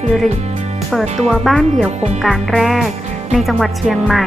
สิริ เปิดตัวบ้านเดี่ยวโครงการแรก ในจังหวัดเชียงใหม่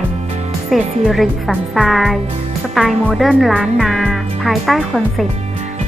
เศรษฐสิริสันทราย สไตล์โมเดิร์นล้านนา ภายใต้คอนเซ็ปต์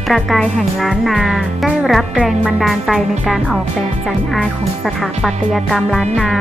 ประกายแห่งล้านนา ได้รับแรงบันดาลใจในการออกแบบจันอายของสถาปัตยกรรมล้านนา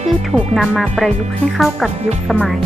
ที่ถูกนำมาประยุกต์ให้เข้ากับยุคสมัย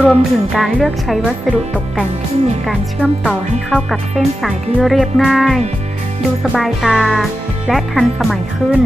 รวมถึงการเลือกใช้วัสดุตกแต่งที่มีการเชื่อมต่อให้เข้ากับเส้นสายที่เรียบง่าย ดูสบายตา และทันสมัยขึ้น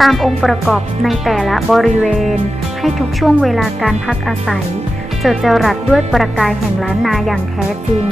ตามองค์ประกอบในแต่ละบริเวณ ให้ทุกช่วงเวลาการพักอาศัยเจิดจรัสด้วยประกายแห่งล้านนาอย่างแท้จริง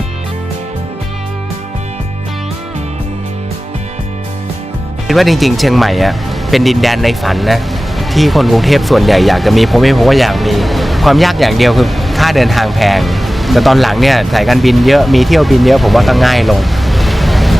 คิดว่าจริงๆ เชียงใหม่อะเป็นดินแดนในฝันนะที่คนกรุงเทพส่วนใหญ่อยากจะมีผมเองผมก็อยากมีความยากอย่างเดียวคือค่าเดินทางแพงแต่ตอนหลังเนี่ยสายการบินเยอะมีเที่ยวบินเยอะผมว่าก็ง่ายลง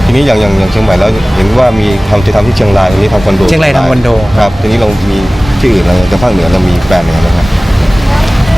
ทีนี้อย่างอย่างอย่างเชียงใหม่แล้วเห็นว่ามีทำจะทำที่เชียงรายทีนี้ทำคอนโดเชียงรายทำคอนโด ครับทีนี้เรามีที่อื่นเราจะภาคเหนือเรามีแปลนอะไรนะครับ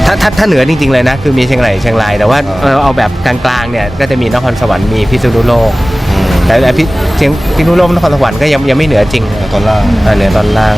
ถ้าถ้าถ้าเหนือจริงๆเลยนะ คือมีเชียงรายเชียงรายแต่ว่าอ่าเออเอาแบบกลางๆเนี่ยก็จะมีนครสวรรค์มีพิษณุโลก อืม แต่แต่พิเชียงพิษณุโลกนครสวรรค์ก็ยังยังไม่เหนือจริงแต่ตอนล่าง อ่าเหนือตอนล่าง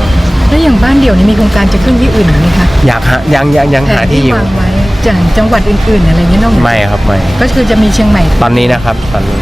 แล้วอย่างบ้านเดี่ยวนี่มีโครงการจะขึ้นที่อื่นไหมคะอยากหายังยังยังหาแผนที่อยู่วางไว้จากจังหวัดอื่นๆอะไรเงี้ยนอกเหนือไม่ครับไม่ก็คือจะมีเชียงใหม่ตอนนี้นะครับตอนนี้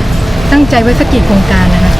ตั้งใจไว้สักกี่โครงการนะคะ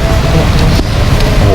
โอ้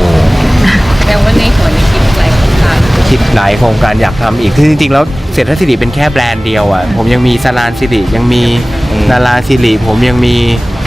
แต่ว่าในหัวในคิดหลายโครงการคิดหลายโครงการอยากทำอีกคือจริงๆ แล้วเศรษฐศิริเป็นแค่แบรนด์เดียวอะผมยังมีสลานสิริยังมีอืมนาราสิริผมยังมี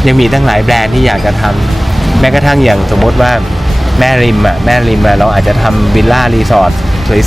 ยังมีตั้งหลายแบรนด์ที่อยากจะทำแม้กระทั่งอย่างสมมติว่าแม่ริมอะแม่ริมอะเราอาจจะทำวิลล่ารีสอร์ท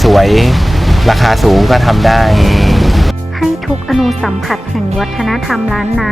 สวยๆ ราคาสูงก็ทำได้ ให้ทุกอนูสัมผัสแห่งวัฒนธรรมล้านนา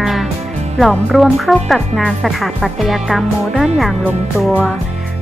หลอมรวมเข้ากับงานสถาปัตยกรรมโมเดิร์นอย่างลงตัว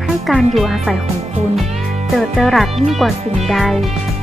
ให้การอยู่อาศัยของคุณเจิดจรัสยิ่งกว่าสิ่งใด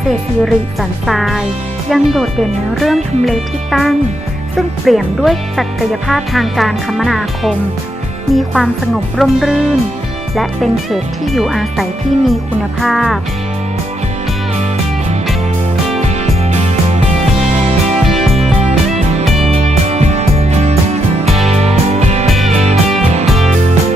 เศรษฐสิริสันทราย ยังโดดเด่นในเรื่องทำเลที่ตั้ง ซึ่งเปี่ยมด้วยศักยภาพทางการคมนาคม มีความสงบร่มรื่น และเป็นเขตที่อยู่อาศัยที่มีคุณภาพ